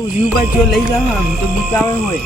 જીવબા જો લઈ જાવ આમ તો બીક હોય.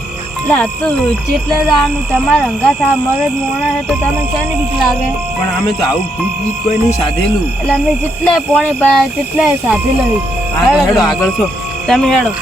લા તો ચેટલે દાનું તમારા અંગાત આ મરદ મોણા હે તો તમે ક્યાંની બીક લાગે? પણ અમે તો આવું ભૂત ભૂત કોઈ નહીં સાધેલું. એટલે અમે જેટલે પોણે પાયા તેટલે સાથે લઈ આ તો હેડો આગળ છો. તમે હેડો.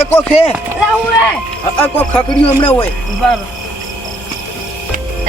એ કો ખે હું એ આ કો ખકડ્યું હમણાં હોય. ઊભા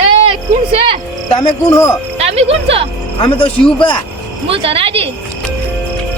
એ કોણ છે? તમે કોણ હો? તમે કોણ છો? અમે તો શિવબા હું ધનાજી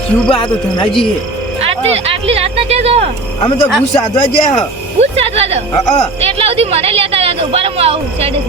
આ તો ધનાજી હે આટલી રાતના છે તો અમે તો ભૂત સાધવા ગયા હ. ભૂત સાધવા દો હા એટલા સુધી મને લેતા રહ્યા તો હું આવું સાઈડે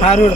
હારું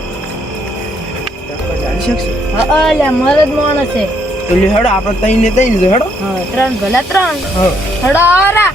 જાણી શકશે? હા અલ્યા મરદ મોણસ છે. તો લે હેડો આપણે તઈ ને તઈ ને હેડો. હા ત્રણ ભલા ત્રણ. હા. હેડો આવરા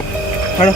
હેડો.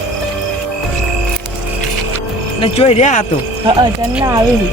ને જોઈ રહ્યા આ તો. હા ચન્ના આવી.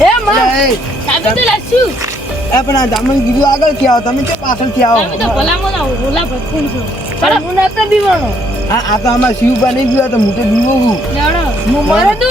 એ માં. અલા, એ. તમે તો લાશું એ પણ આ જામન કીધું આગળથી આવો તમે કે પાછળથી આવો? તમે તો ભલામો ના ઓલા ભટકું છો. પણ હું નતો બીવાનો હા આ તો આમાં શિવબા નહીં ગયો તો હું તો બીવો હું. હું મરદ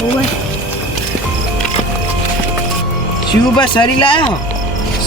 હું શિવ શિવબા સરી લાયો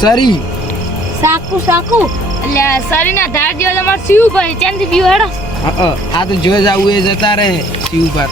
સરી સાકુ સાકુ. એટલે સરી ના ધાર જેવો તમારે શિવ ભાઈ ત્યાંથી બીવ હેડો. હા. આ તો જો જાવું એ જતા રહે શિવબા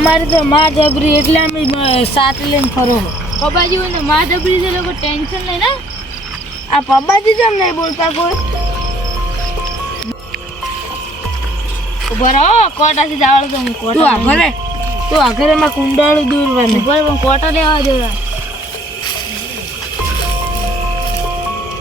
અમારે તો માં જબરી એટલે અમે સાથ લઈને ફરો. પપ્પાજી ને માં જબરી છે લોકો ટેન્શન નહીં ને. આ પપ્પાજી કેમ નહીં બોલતા કોઈ? ઊભા કોટાથી જવાનું તો હું તું કોટા તું આગળ એમાં કુંડાળું ઊભા રહો, પણ કોટા લેવા દેવા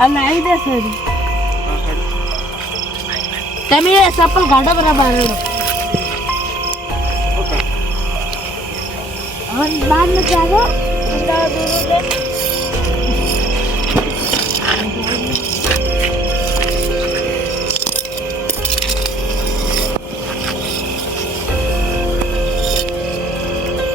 આ આવી દે સર. તમે એ સપલ ગાડા બરાબર એટલે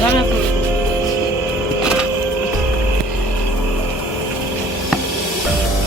આગળ આપો.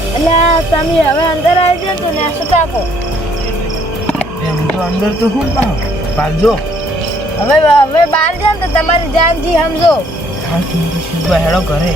એટલે આ તમે હવે અંદર આવી જાઓ તો ને શું તો અંદર તો શું પાવ પાલજો હવે હવે બહાર જાવ ને તો તમારી જાનજી સમજો. હેડો ઘરે.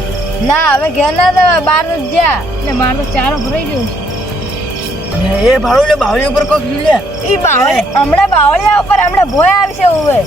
ના હવે ઘેર ના જવા બહાર જ જા ને મારે તો ચારો ભરાઈ ગયો છે. એ ભાડું લે બાવળી ઉપર કોક લે. ઈ બાવળી હમણાં બાવળિયા ઉપર હમણાં ભોય આવશે હવે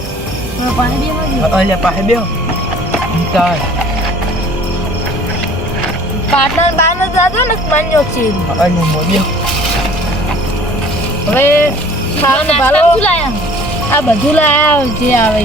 દેવા દે અલ્યા પાહે બેહો. નીતાળ પાટણ બહાર ન જાજો ને માન્યો છે. અલ્યા મો હવે ખાવાનું ભાલો. લાયા? આ બધું લાયા જે આવે.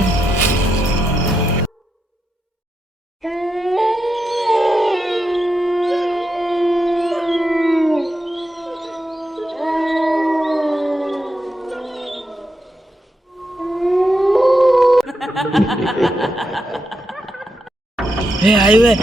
હે જોડે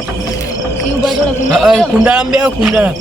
કુંડાળામાં બેહો કુંડાળા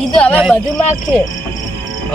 ઈ તો હવે બધું માગશે.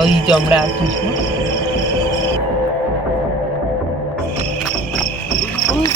ઈ તો હમણાં આવતું છે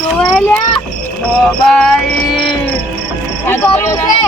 જોવા લ્યા મોબાઈલ શું કરું છે?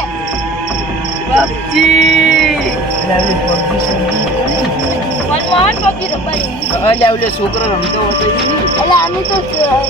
પબજી. છોકરો રમતો હતો? એટલે અમે તો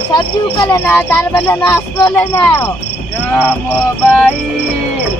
સબ્જી ઉકલે ના તાર બદલે નાસ્તો લઈને આવ્યો મોબાઈલ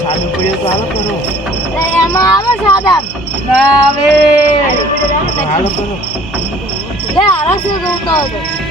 સાદું પડ્યું તો હાલો કરો. એમાં આવે સાદા. ના આવે. હાલો કરો. લે આરસ જોતો હતો?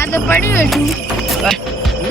લા તો પડ્યું હતું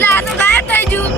લા તો ગાયબ થઈ ગયું.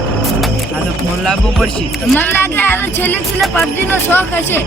આ તો ફોન લાવવો પડશે. મને લાગે આ તો છેલ્લે છેલ્લે પબજી નો શોખ હશે.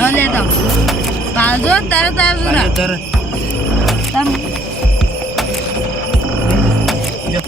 હા લે તો. પાલજો તારે તારે પાછો તરત જો.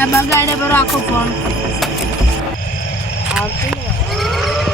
આ બગાડે બરો આખો ફોન.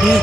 હે,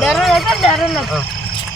ડરો હતો ડરો નતો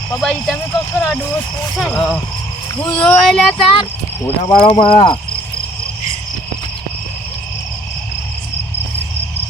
પપ્પાજી તમે કોક કરો ડોસ હા. હું જોવાય લે તાર. ફોટા પાડો મારા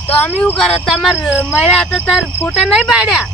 તો અમે શું કરે? તમાર મળ્યા તો તાર ફોટા નહીં પાડ્યા?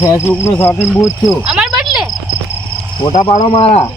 ફેસબુકમાં છું. અમાર બદલે? ફોટા પાડો મારા.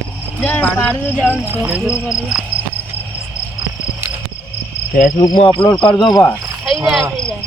અપલોડ કરજો બા. થઈ જાય. થઈ જાય.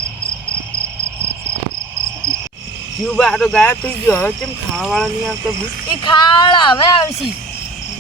જીવ તો ગાયબ થઈ ગયો. હવે કેમ ખાવાવાળા નહીં આવતો એ ખાવાળા હવે આવશે.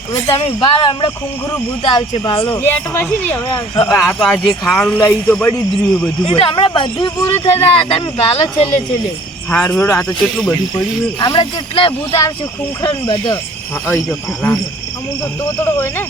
હવે તમે બાર હમણાં ખૂંખરું ભૂત આવશે ભાલો. લેટ પછી ને હવે આવશે. આ તો આ જે ખાવાનું તો બળી જ બધું એ તો હમણાં બધું પૂરું થઈ જાય તમે ભાલો છેલ્લે છેલ્લે. હાર વેડો આ તો કેટલું બધું પડ્યું હમણાં કેટલાય ભૂત આવશે ખૂંખર ને બધો. હા અહીં તો ભાલા. અમુક તો તોતડો હોય ને.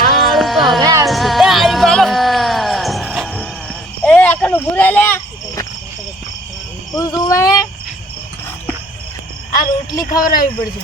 હવે આવશે. એ આકડ ઊભું રહે લે. તું તું ભાઈ આ રોટલી ખવડાવવી પડશે.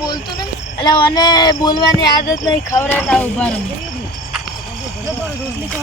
બોલતો નહીં. એટલે મને બોલવાની આદત નહીં ઊભા રહો.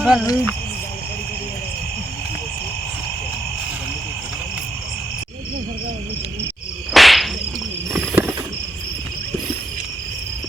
બસ.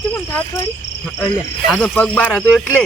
તે પડી એટલે આ તો પગ બાર હતો એટલે.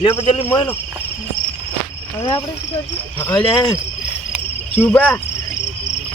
લે પછી જલ્દી મોય લો હવે આપણે શું કરશું?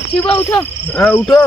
શુભા ઉઠો. હા ઉઠો.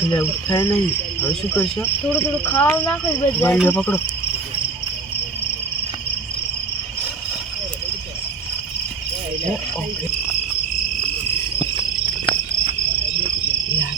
આ ઉઠાય નહીં. હવે શું કરશો? થોડું થોડું ખાવાનું નાખો ભાઈ લે પકડો.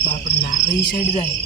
બાપ નાખો સાઈડ જાય.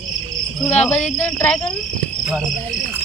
થોડું આ બાજુ એકદમ ટ્રાય કરું. બરાબર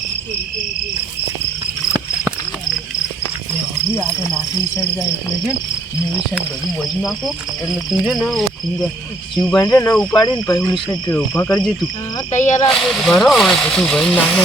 લે હવે આ તો નાખી જાય એટલે છે ને સાઈડ બધું મોજી નાખો. એટલે તું છે ને ફિંગર શિવભાઈ છે ને ઉપાડીને પછી ઓલી સાઈડ ઊભા કરજે તું. હા તૈયાર આપો બરોબર બધું ભાઈ નાખો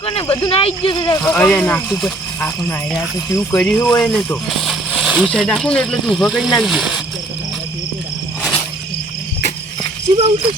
કોને બધું નાખી ગયું અરે નાખું તો. આ પણ તો કેવું કર્યું હોય ને તો. એ સાઈડ નાખું ને એટલે તું ઊભા કરી નાખજો. શિવા ઉઠો.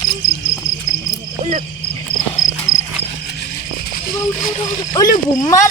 ઓલું ભૂમર.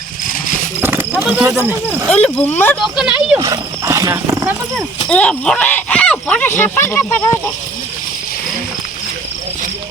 ઓલું ભૂમર. ટોકન આવી ગયો. ના. એ ભણે એ ભણે સપા ને પરાવે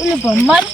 ઓલું ભૂમર.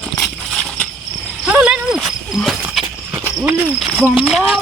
ઓલું ભૂમર.